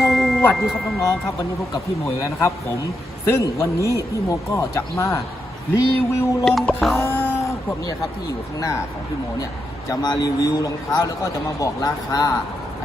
สวัสดีครับน้องๆครับ วันนี้พบกับพี่โมอีกแล้วนะครับ ผม ซึ่งวันนี้พี่โมก็จะมารีวิวรองเท้าพวกนี้ครับที่อยู่ข้างหน้าของพี่โมเนี่ยจะมารีวิวรองเท้าแล้วก็จะมาบอกราคา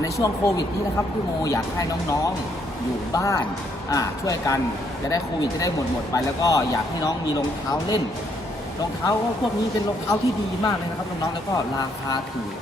ในช่วงโควิดนี้นะครับพี่โมอยากให้น้องๆอยู่บ้านอ่าช่วยกันจะได้โควิดจะได้หมดหมดไป แล้วก็อยากให้น้องมีรองเท้าเล่นรองเท้าพวกนี้เป็นรองเท้าที่ดีมากเลยนะครับน้องๆแล้วก็ราคาถูก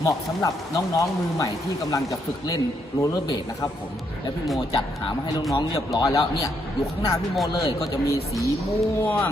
เหมาะสำหรับน้องๆมือใหม่ที่กำลังจะฝึกเล่นโรลเลอร์เบดนะครับผมแล้วพี่โมจัดหามาให้น้องๆเรียบร้อยแล้วเนี่ยอยู่ข้างหน้าพี่โมเลยก็จะมีสีม่วง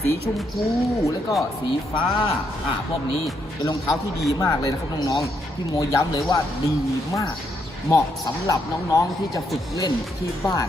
สีชมพูแล้วก็สีฟ้าอ่าพวกนี้เป็นรองเท้าที่ดีมากเลยนะครับน้องๆพี่โมย้ำเลยว่าดีมาก เหมาะสำหรับน้องๆที่จะฝึกเล่นที่บ้าน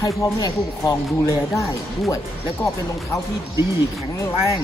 ให้พ่อแม่ผู้ปกครองดูแลได้ด้วย แล้วก็เป็นรองเท้าที่ดีแข็งแรง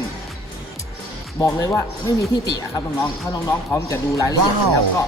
บอกเลยว่าไม่มีที่ติอะครับน้องๆถ้าน้องๆพร้อมจะดูรายละเอียดว้าวแล้วก็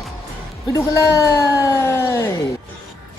ไปดูกันเลย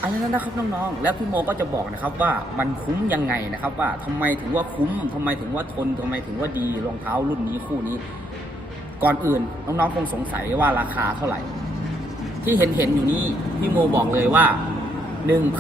อันนั้นนะครับน้องๆ แล้วพี่โมก็จะบอกนะครับว่ามันคุ้มยังไงนะครับ ว่าทำไมถึงว่าคุ้มทำไมถึงว่าทนทำไมถึงว่าดีรองเท้ารุ่นนี้คู่นี้ ก่อนอื่นน้องๆคงสงสัยว่าราคาเท่าไหร่ ที่เห็นเห็นๆอยู่นี้พี่โมบอกเลยว่า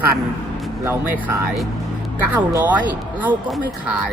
1,000เราไม่ขาย900เราก็ไม่ขาย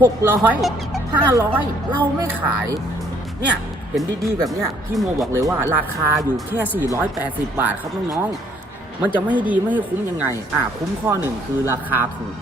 600 500 เราไม่ขาย เนี่ยเห็นดีๆแบบเนี้ยพี่โมบอกเลยว่าราคาอยู่แค่ 480 บาทครับน้องๆ มันจะไม่ดีไม่ให้คุ้มยังไง อะคุ้มข้อหนึ่งคือราคาถูก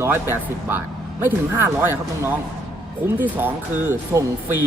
480 บาท ไม่ถึง 500อะครับน้องๆ คุ้มที่ 2 คือส่งฟรี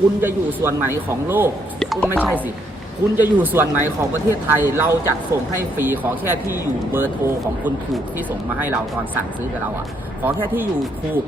คุณจะอยู่ส่วนไหนของโลกคุณไม่ใช่สิ คุณจะอยู่ส่วนไหนของประเทศไทย เราจะส่งให้ฟรี ขอแค่ที่อยู่เบอร์โทรของคนถูกที่ส่งมาให้เราตอนสั่งซื้อกับเราอะ ขอแค่ที่อยู่ถูก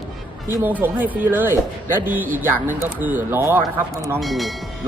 พี่โมส่งให้ฟรีเลย และดีอีกอย่างหนึ่งก็คือล้อนะครับน้องๆดู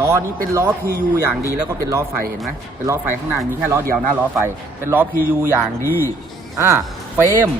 ล้อนี้เป็นล้อ PU อย่างดีแล้วก็เป็นล้อไฟเห็นไหมเป็นล้อไฟข้างหน้ามีแค่ล้อเดียวนะล้อไฟ เป็นล้อ PU อย่างดีอ่าเฟรม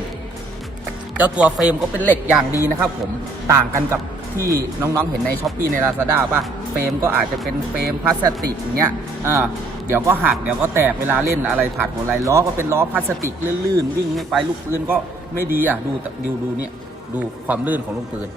เจ้าตัวเฟรมก็เป็นเหล็กอย่างดีนะครับ ผมต่างกันกับที่น้องๆเห็นในช้อปปีใน Lazada ป่ะเฟรมก็อาจจะเป็นเฟรมพลาสติกอย่างเงี้ยอ่าเดี๋ยวก็หักเดี๋ยวก็แตกเวลาเล่นอะไรผัดหัวไหลล้อก็เป็นล้อพลาสติกลื่นๆวิ่งไม่ไปลูกปืนก็ไม่ดีอะดูดูดูเนี่ย ดูความลื่นของลูกปืน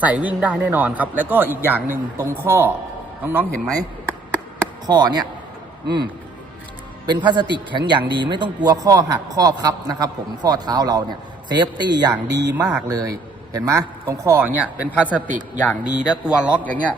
ใส่วิ่งได้แน่นอนครับ แล้วก็อีกอย่างหนึ่งตรงข้อ น้องๆเห็นไหมข้อเนี่ย อืม เป็นพลาสติกแข็งอย่างดี ไม่ต้องกลัวข้อหักข้อพับนะครับ ผมข้อเท้าเราเนี่ยเซฟตี้อย่างดีมากเลย เห็นไหมตรงข้อเงี้ยเป็นพลาสติกอย่างดีแล้วตัวล็อกอย่างเงี้ย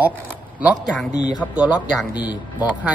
ล็อกล็อกอย่างดีครับตัวล็อกอย่างดี บอกให้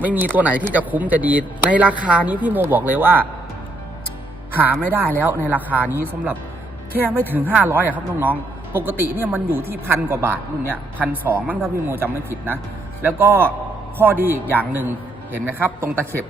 ไม่มีตัวไหนที่จะคุ้มจะดี ในราคานี้พี่โมบอกเลยว่า หาไม่ได้แล้วในราคานี้สำหรับแค่ไม่ถึง 500อะครับน้องๆ ปกติเนี่ยมันอยู่ที่พันกว่าบาทรุ่นเนี้ยพันสองมั้งถ้าพี่โมจำไม่ผิดนะ แล้วก็ข้อดีอีกอย่างหนึ่งเห็นไหมครับ ตรงตะเข็บ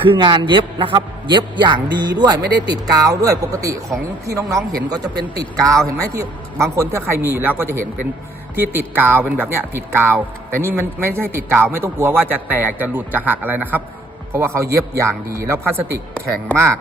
คืองานเย็บนะครับ เย็บอย่างดีด้วยไม่ได้ติดกาวด้วยปกติของที่น้องๆเห็นก็จะเป็นติดกาวเห็นไหมที่บางคนถ้าใครมีอยู่แล้วก็จะเห็นเป็นที่ติดกาวเป็นแบบเนี้ยติดกาว แต่นี่มันไม่ใช่ติดกาวไม่ต้องกลัวว่าจะแตกจะหลุดจะหักอะไรนะครับ เพราะว่าเขาเย็บอย่างดี แล้วพลาสติกแข็งมาก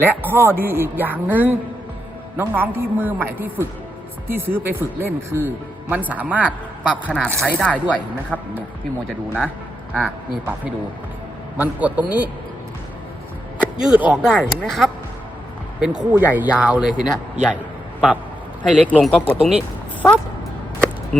และข้อดีอีกอย่างหนึ่งน้องๆที่มือใหม่ที่ฝึกที่ซื้อไปฝึกเล่นคือ มันสามารถปรับขนาดไซส์ได้ด้วยเห็นไหมครับเนี่ยพี่โมจะดูนะอะนี่ปรับให้ดู มันกดตรงนี้ ยืดออกได้เห็นไหมครับ เป็นคู่ใหญ่ยาวเลยทีเนี้ยใหญ่ปรับให้เล็กลงก็กดตรงนี้ฟับ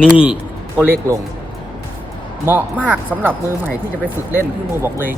นี่ก็เล็กลง เหมาะมากสำหรับมือใหม่ที่จะไปฝึกเล่นพี่โมบอกเลย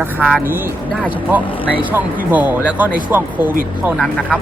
ราคานี้ได้เฉพาะในช่องพี่โมแล้วก็ในช่วงโควิดเท่านั้นนะครับ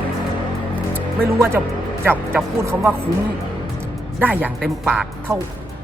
ไม่รู้ว่าจะจะจะพูดคำว่าคุ้มได้อย่างเต็มปากเท่า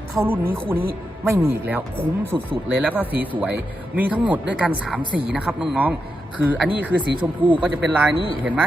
เท่ารุ่นนี้คู่นี้ไม่มีอีกแล้วคุ้มสุดๆเลยแล้วก็สีสวย มีทั้งหมดด้วยกัน3สีนะครับน้องๆ คืออันนี้คือสีชมพูก็จะเป็นลายนี้เห็นไหม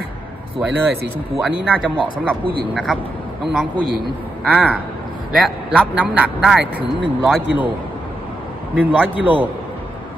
สวยเลยสีชมพู อันนี้น่าจะเหมาะสำหรับผู้หญิงนะครับ น้องๆผู้หญิงอ่าและรับน้ำหนักได้ถึง 100กิโล100กิโล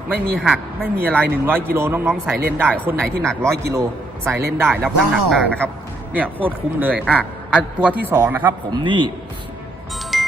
ไม่มีหักไม่มีอะไร100กิโลน้องๆใส่เล่นได้ คนไหนที่หนัก100กิโลใส่เล่นได้รับน้ำหนักได้นะครับเนี่ยโคตรคุ้มเลยอะอันตัวที่สองนะครับผมนี่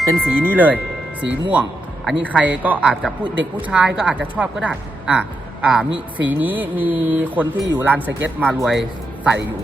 เป็นสีนี้เลย สีม่วง อันนี้ใครก็อาจจะผู้เด็กผู้ชายก็อาจจะชอบก็ได้อะอ่ามีสีนี้มีคนที่อยู่ลานสเก็ตมารวยใส่อยู่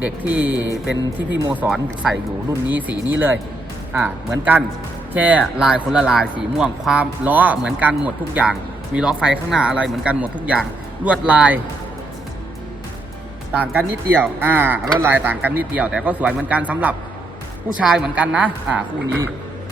เด็กที่เป็นที่พี่โมสอนใส่อยู่รุ่นนี้สีนี้เลยอ่าเหมือนกันแค่ลายคนละลายสีม่วงความล้อเหมือนกันหมดทุกอย่าง มีล้อไฟข้างหน้าอะไรเหมือนกันหมดทุกอย่างลวดลาย ต่างกันนิดเดียวอ่าลวดลายต่างกันนิดเดียว แต่ก็สวยเหมือนกันสำหรับผู้ชายเหมือนกันนะอ่าคู่นี้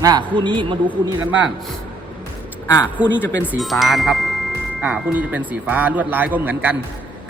อ่าคู่นี้มาดูคู่นี้กันบ้างอะคู่นี้จะเป็นสีฟ้านะครับอ่าคู่นี้จะเป็นสีฟ้าลวดลายก็เหมือนกัน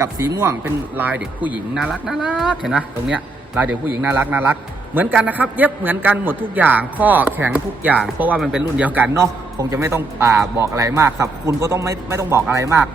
กับสีม่วงเป็นลายเด็กผู้หญิงน่ารักน่ารักเห็นไหมตรงเนี้ยลายเด็กผู้หญิงน่ารักน่ารัก เหมือนกันนะครับ เย็บเหมือนกันหมดทุกอย่าง ข้อแข็งทุกอย่าง เพราะว่ามันเป็นรุ่นเดียวกันเนาะคงจะไม่ต้องอ่าบอกอะไรมากครับคุณก็ต้องไม่ไม่ต้องบอกอะไรมาก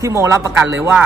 ที่โมรับประกันเลยว่า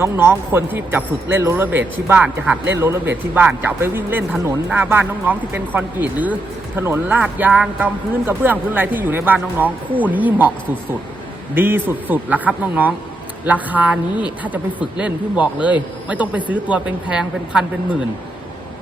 น้องๆ คนที่จะฝึกเล่นโรลเลอร์เบดที่บ้านจะหัดเล่นโรลเลอร์เบดที่บ้านจะเอาไปวิ่งเล่นถนนหน้าบ้านน้องๆ ที่เป็นคอนกรีตหรือถนนลาดยางตามพื้นกระเบื้องพื้นอะไรที่อยู่ในบ้านน้องๆ คู่นี้เหมาะสุดๆ ดีสุดๆละครับน้องๆ ราคานี้ถ้าจะไปฝึกเล่นพี่บอกเลย ไม่ต้องไปซื้อตัวเป็นแพงเป็นพันเป็นหมื่น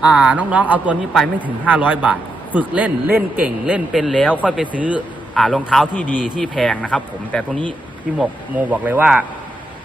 อ่าน้องๆ เอาตัวนี้ไปไม่ถึง 500 บาท ฝึกเล่นเล่นเก่งเล่นเป็นแล้วค่อยไปซื้ออ่ารองเท้าที่ดีที่แพงนะครับ ผมแต่ตัวนี้พี่หมกโมบอกเลยว่า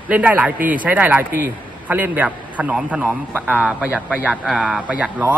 เล่นได้หลายปีใช้ได้หลายปี ถ้าเล่นแบบถนอมถนอมอ่าประหยัดประหยัดอ่าประหยัดล้อ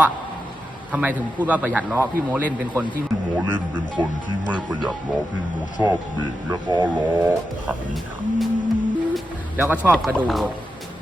ทำไมถึงพูดว่าประหยัดล้อพี่โมเล่นเป็นคนที่พี่โมเล่นเป็นคนที่ไม่ประหยัดล้อพี่โมชอบเบรกแล้วก็ล้อไถแล้วก็ชอบกระโดด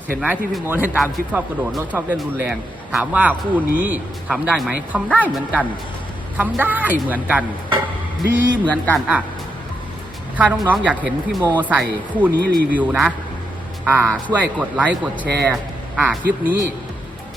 เห็นไหมที่พี่โมเล่นตามคลิปชอบกระโดดรถชอบเล่นรุนแรง ถามว่าคู่นี้ทำได้ไหมทำได้เหมือนกันทำได้เหมือนกัน ดีเหมือนกันอะถ้าน้องๆอยากเห็นพี่โมใส่คู่นี้รีวิวนะ อ่าช่วยกดไลค์กดแชร์อ่าคลิปนี้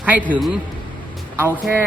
ให้ถึงเอาแค่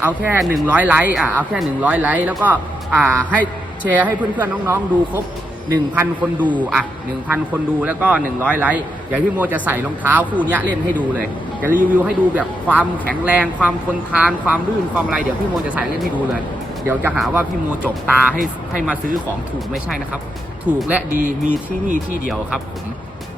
เอาแค่หนึ่งร้อยไลค์อะเอาแค่หนึ่งร้อยไลค์แล้วก็อ่าให้แชร์ให้เพื่อนๆน้องๆดูครบ หนึ่งพันคนดูอะหนึ่งพันคนดูแล้วก็หนึ่งร้อยไลค์เดี๋ยวพี่โมจะใส่รองเท้าคู่นี้เล่นให้ดูเลย จะรีวิวให้ดูแบบความแข็งแรง ความทนทาน ความลื่นความอะไรเดี๋ยวพี่โมจะใส่เล่นให้ดูเลย เดี๋ยวจะหาว่าพี่โมจบตาให้ให้มาซื้อของถูกไม่ใช่นะครับ ถูกและดีมีที่นี่ที่เดียวครับผม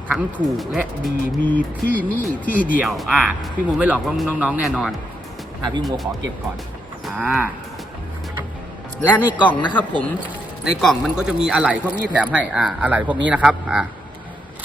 ทั้งถูกและดีมีที่นี่ที่เดียว อ่าพี่โมไม่หลอกน้องๆแน่นอนอะพี่โมขอเก็บก่อนอ่าและในกล่องนะครับผม ในกล่องมันก็จะมีอะไหล่พวกนี้แถมให้อ่าอะไหล่พวกนี้นะครับอ่า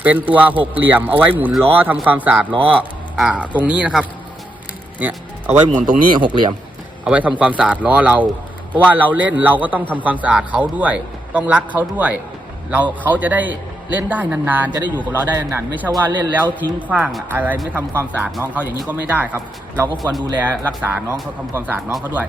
เป็นตัวหกเหลี่ยมเอาไว้หมุนล้อทำความสะอาดล้ออ่าตรงนี้นะครับ เนี่ยเอาไว้หมุนตรงนี้หกเหลี่ยม เอาไว้ทำความสะอาดล้อเรา เพราะว่าเราเล่นเราก็ต้องทำความสะอาดเขาด้วย ต้องรักเขาด้วย เราเขาจะได้เล่นได้นานๆ จะได้อยู่กับเราได้นานๆ ไม่ใช่ว่าเล่นแล้วทิ้งขว้างอะไรไม่ทำความสะอาดน้องเขาอย่างนี้ก็ไม่ได้ครับ เราก็ควรดูแลรักษาน้องเขาทำความสะอาดน้องเขาด้วย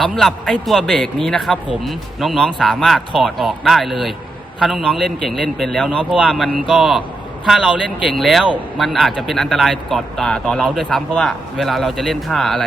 สำหรับไอ้ตัวเบรกนี้นะครับผมน้องๆสามารถถอดออกได้เลย ถ้าน้องๆเล่นเก่งเล่นเป็นแล้วเนาะเพราะว่ามันก็ถ้าเราเล่นเก่งแล้ว มันอาจจะเป็นอันตรายก่อต่อต่อเราด้วยซ้ำเพราะว่าเวลาเราจะเล่นท่าอะไร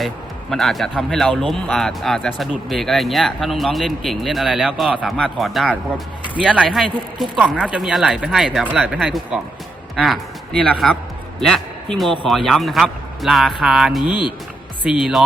มันอาจจะทำให้เราล้มอาจอาจจะสะดุดเบรกอะไรเงี้ยถ้าน้องๆเล่นเก่งเล่นอะไรแล้วก็สามารถถอดได้เพราะมีอะไหล่ให้ทุกทุกกล่องนะครับจะมีอะไหล่ไปให้แถมอะไหล่ไปให้ทุกกล่องอะนี่แหละครับ และพี่โมขอย้ำนะครับ ราคานี้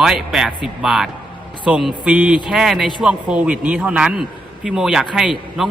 480 บาท ส่งฟรีแค่ในช่วงโควิดนี้เท่านั้น พี่โมอยากให้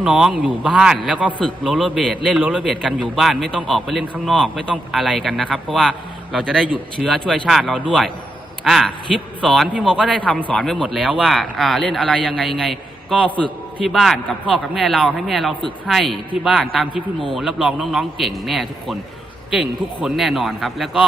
น้องๆอยู่บ้าน แล้วก็ฝึกโรลเลอร์เบดเล่นโรลเลอร์เบดกันอยู่บ้าน ไม่ต้องออกไปเล่นข้างนอก ไม่ต้องอะไรกันนะครับ เพราะว่าเราจะได้หยุดเชื้อช่วยชาติเราด้วยอ่าคลิปสอนพี่โมก็ได้ทำสอนไปหมดแล้วว่าอ่าเล่นอะไรยังไงไง ก็ฝึกที่บ้านกับพ่อกับแม่เราให้แม่เราฝึกให้ที่บ้านตามคลิปพี่โม รับรองน้องๆ เก่งแน่ทุกคน เก่งทุกคนแน่นอนครับ แล้วก็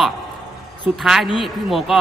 สุดท้ายนี้พี่โมก็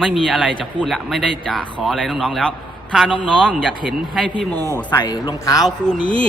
ไม่มีอะไรจะพูดแล้วไม่ได้จะขออะไรน้องๆแล้ว ถ้าน้องๆอยากเห็นให้พี่โมใส่รองเท้าคู่นี้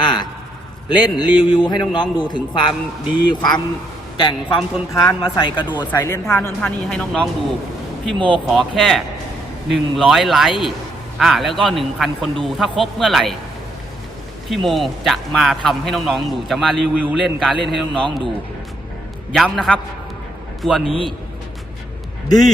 อ่าเล่นรีวิวให้น้องๆดูถึงความดีความแก่งความทนทานมาใส่กระโดดใส่เล่นท่าโน่นท่านี้ให้น้องๆดู พี่โมขอแค่หนึ่งร้อยไลค์อ่าแล้วก็หนึ่งพันคนดูถ้าครบเมื่อไหร่พี่โมจะมาทำให้น้องๆดู จะมารีวิวเล่นการเล่นให้น้องๆดู ย้ำนะครับ ตัวนี้ ดี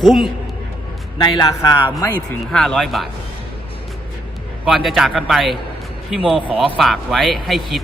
คุ้มในราคาไม่ถึง 500 บาท ก่อนจะจากกันไป พี่โมขอฝากไว้ให้คิด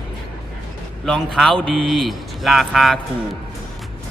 รองเท้าดี ราคาถูก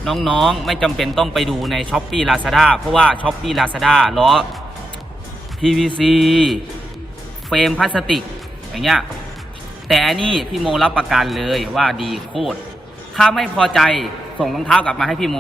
น้องๆไม่จำเป็นต้องไปดูใน s h อ p e e Lazada เพราะว่า s h อ p e e Lazada ล้อ PVC เฟรมพลาสติกอย่างเงี้ยแต่นี่พี่โมรับประกันเลยว่าดีโคตร ถ้าไม่พอใจส่งรองเท้ากลับมาให้พี่โม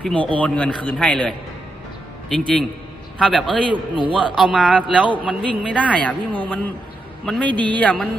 พี่โมโอนเงินคืนให้เลย จริง ๆ ถ้าแบบเอ้ยหนูเอามาแล้วมันวิ่งไม่ได้อะพี่โมมันมันไม่ดีอะมัน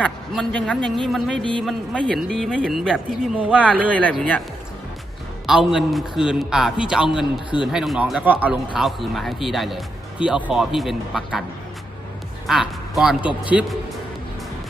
กัดมันอย่างนั้นอย่างนี้มันไม่ดีมันไม่เห็นดีไม่เห็นแบบที่พี่โมว่าเลยอะไรแบบเนี้ยเอาเงินคืนอ่าพี่จะเอาเงินคืนให้น้องๆ แล้วก็เอารองเท้าคืนมาให้พี่ได้เลยพี่เอาคอพี่เป็นประกันอะก่อนจบชิป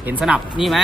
เห็นสนับนี่ไหม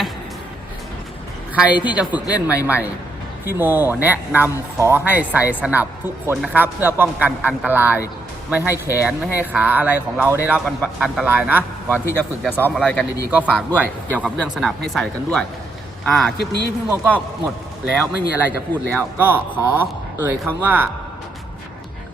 ใครที่จะฝึกเล่นใหม่ ๆ พี่โมแนะนำขอให้ใส่สนับทุกคนนะครับ เพื่อป้องกันอันตราย ไม่ให้แขนไม่ให้ขาอะไรของเราได้รับอันอันตรายนะ ก่อนที่จะฝึกจะซ้อมอะไรกันดีๆ ก็ฝากด้วย เกี่ยวกับเรื่องสนับให้ใส่กันด้วยอ่าคลิปนี้พี่โมก็หมดแล้วไม่มีอะไรจะพูดแล้ว ก็ขอเอ่ยคำว่า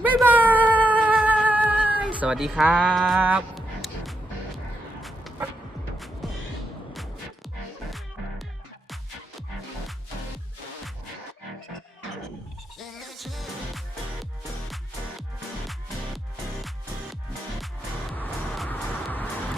บ๊ายบายสวัสดีครับ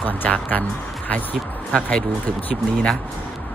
ก่อนจากกันท้ายคลิป ถ้าใครดูถึงคลิปนี้นะ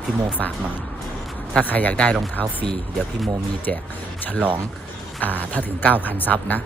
พี่โมฝากหน่อย ถ้าใครอยากได้รองเท้าฟรี เดี๋ยวพี่โมมีแจกฉลองอ่าถ้าถึง 9,000 ซับนะ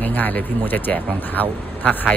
ง่ายๆเลยพี่โมจะแจกรองเท้า ถ้าใคร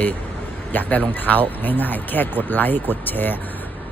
อยากได้รองเท้าง่ายๆ แค่กดไลค์กดแชร์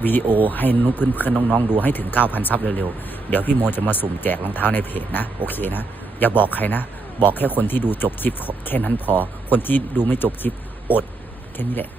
วิดีโอให้นุเพื่อนๆน้องๆดูให้ถึง 9,000 ซับเร็วๆ เดี๋ยวพี่โมจะมาสุ่มแจกรองเท้าในเพจนะ โอเคนะ อย่าบอกใครนะ บอกแค่คนที่ดูจบคลิปแค่นั้นพอ คนที่ดูไม่จบคลิปอดแค่นี้แหละ